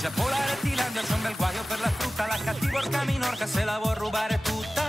dubbio c'è un bel guaio per la frutta La cattiva orca minorca se la vuol rubare tutta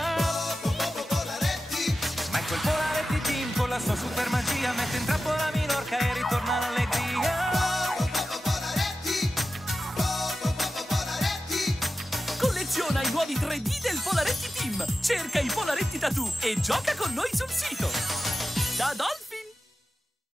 Ma è quel Polaretti team con la sua super magia Mette in trappola minorca e ritorna l'allegria Colleziona i nuovi 3D del Polaretti Team. Cerca i Polaretti Tattoo e gioca con noi sul sito. Da Dolce